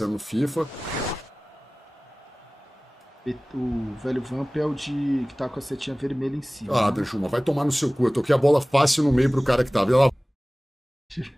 é no FIFA. O velho Vamp é o de que tá com a setinha vermelha em cima. Ah, né? Danjuma, vai tomar no seu cu. Eu toquei a bola fácil no meio pro cara que tava. Ela...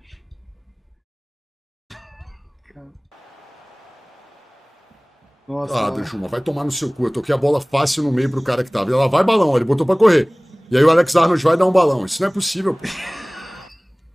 Nossa, Ah, vai tomar no seu cu. Eu toquei a bola fácil no meio pro cara que tava. Ela vai balão, ele botou pra correr. E aí o Alex Arnold vai dar um balão. Isso não é possível, pô.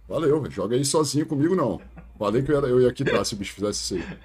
Valeu. Joga aí sozinho comigo, não. Falei que eu ia, eu ia quitar se o bicho fizesse isso aí.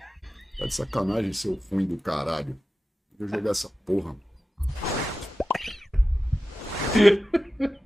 Tá de sacanagem, seu ruim do caralho. Eu jogar essa porra.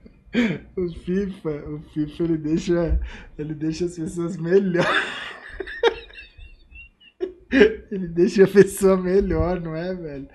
O FIFA, o FIFA ele deixa, ele deixa as pessoas melhor. ele deixa a pessoa melhor, não é, velho?